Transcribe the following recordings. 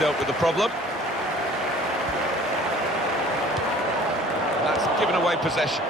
dealt with the problem. That's given away possession.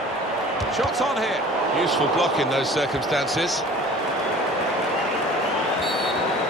Shots on here. Useful block in those circumstances.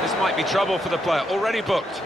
This might be trouble for the player, already booked.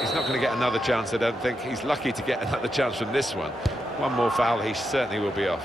He's not going to get another chance, I don't think. He's lucky to get another chance from this one. One more foul, he certainly will be off.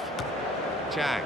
Chang.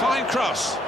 Fine cross.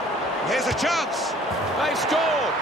Here's a chance. They scored.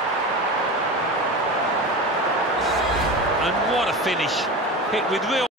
And what a finish. Hit with real...